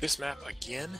This map again?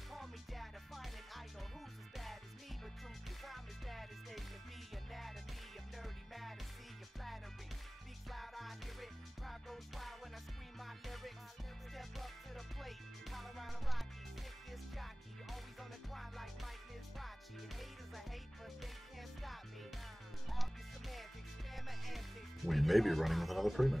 We may be running with another pre-made.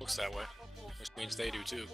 Looks that way. Which means they do too.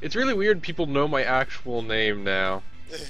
It's really weird people know my actual name now.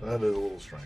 That is a little strange.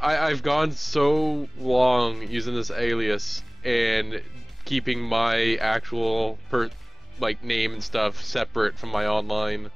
I, I've gone so long using this alias and keeping my actual per like name and stuff separate from my online.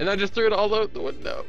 And I just threw it all out the window.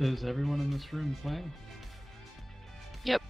Is everyone in this room playing? Yep.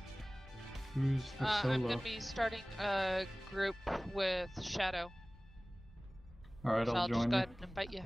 Who's the Uh, solo? I'm gonna be starting a group with Shadow. All right, so I'll I'll just go you. ahead and invite you.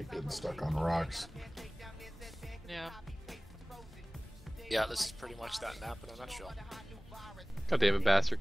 Hate getting stuck on rocks. Yeah. Yeah, this is pretty much that map in a nutshell. God damn it, bastard.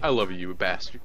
I love you, you bastard.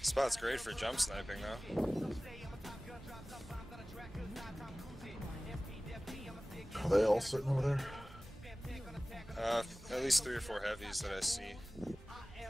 Spot's great for jump sniping though. Are they all sitting over there? Uh, at least three or four heavies that I see.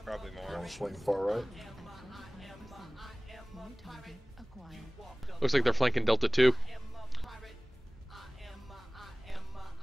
Probably more. want to swing far right? New target acquired. Looks like they're flanking Delta 2.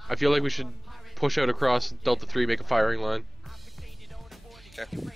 I feel like we should push out across Delta 3, make a firing line. Okay.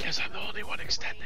Guess I'm the only one extending.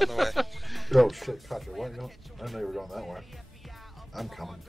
On the way. Oh shit, Katya, why you go? I didn't know you were going that way. I'm coming.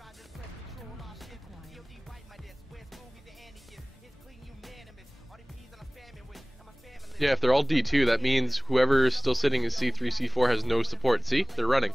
Yeah, if they're all D2, that means whoever is still sitting in C3, C4 has no support. See? They're running.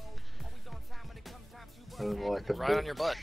Like it. Right on your butt.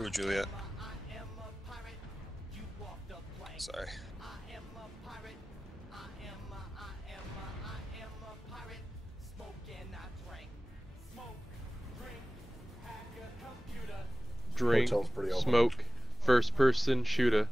Ooh, Juliet. Sorry. Drink, Hotel's pretty open. smoke, first person shooter.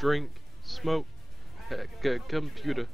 Drink, smoke, heck, a computer.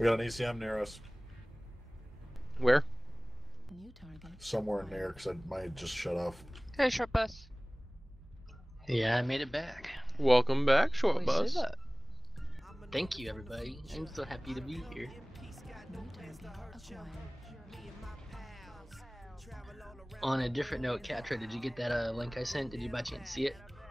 We got an ECM near us, Where? New target. somewhere near, because I might just shut off. Hey, short bus. Yeah, I made it back. Welcome back, short We bus. Thank you, everybody. I'm so happy to be here. New target acquired. On a different note, Cattra, did you get that uh, link I sent? Did you by chance see it?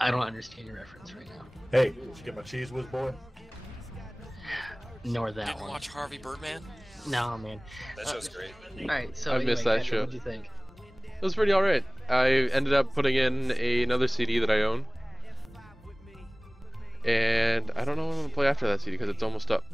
I don't understand your reference right now. Hey, did you get my Cheez Whiz, boy? Nor that Didn't one. watch Harvey Birdman? No, man. That show's great. Uh, alright, so I anyway, missed that Cattra, show. What do you think? It was pretty alright. I ended up putting in a, another CD that I own. And I don't know what I'm going to play after that CD because it's almost up.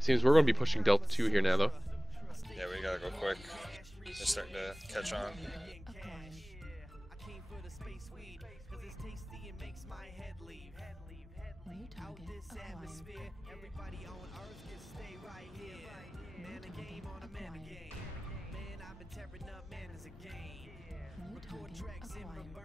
Seems we're going to be pushing Delta 2 here now, though. Yeah, we gotta go quick. They're starting to catch on.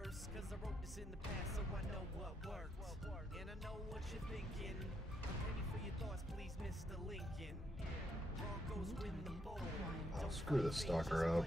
Acquired. New target acquired. Oh, screw this stalker up.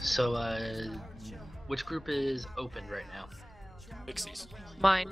So, uh, which group is open right now? Pixies. Mine.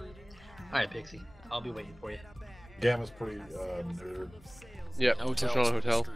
Alright, Pixie. I'll be waiting for you. Gamma's pretty uh, neutered. Yep, Hotel's pushing on a hotel.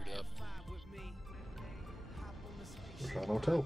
Screwed up. We're trying hotel.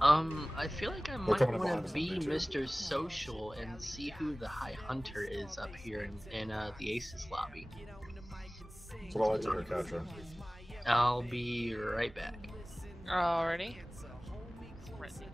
Um, I feel like I might want to be. Mr. Social and see who the High Hunter is up here in, in uh, the Aces lobby. That's what I like to hear, Cattra. I'll be right back. Already. Renting.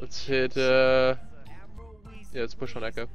Let's hit, uh... Yeah, let's push on Echo.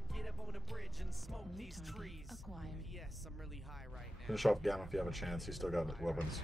Finish off Gamma if you have a chance. He's still got weapons.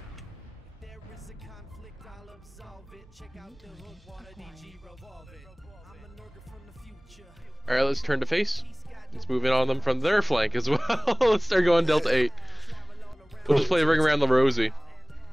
New target acquired. Alright, let's turn to face. Let's move in on them from their flank as well. let's start going Delta 8. We'll just play Ring Around the Rosie.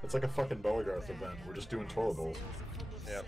It's like a fucking Belegarth event. We're just doing toilet bowls. Yep.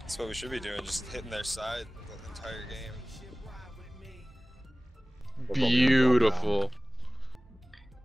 That's what we should be doing, just hitting their side the entire game. We're probably gonna drop down. Beautiful.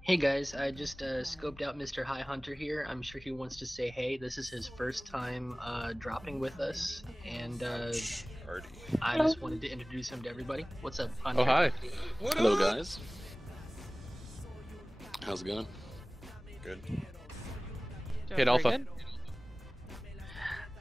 Hey guys, I just uh, scoped out Mr. High Hunter here. I'm sure he wants to say hey. This is his first time uh, dropping with us, and uh, I just wanted to introduce him to everybody. What's up, Hunter? Oh, hi. Hello, guys. How's it going? Good. Doing Hit Alpha.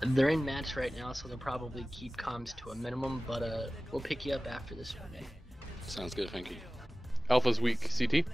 good. They're in match right now, so they'll probably keep comms to a minimum, but uh, we'll pick you up after this one. eh? Sounds good, thank you. Alpha's weak. CT.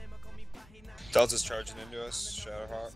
Delta's charging into us, Shadowhawk.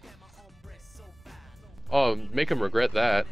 Oh, make him regret that.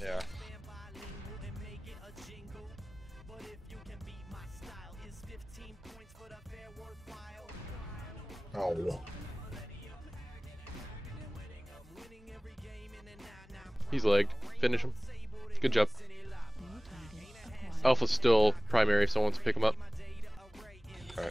Yeah. Oh, He's legged. Finish him. Good job. New target acquired. Alpha's still primary if someone wants to pick him up. Okay.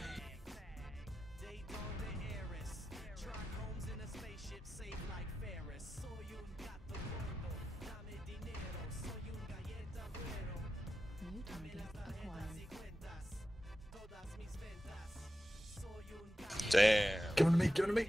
Damn. give him to me. Give him to me.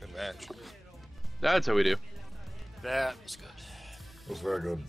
Good match. That's how we do. That was good. It was very good.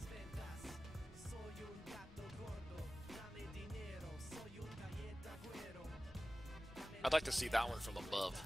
I'd like to see that one from above.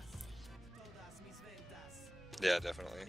Yeah, definitely.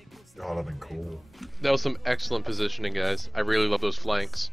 Oh, that'd been cool. That was some excellent positioning, guys. I really love those flanks.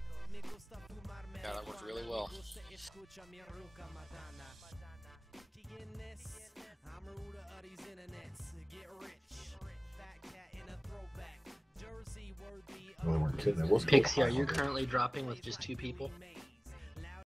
Yeah, that worked really well. Well, they weren't kidding. It was cool. Pixie, are you currently dropping with just two people?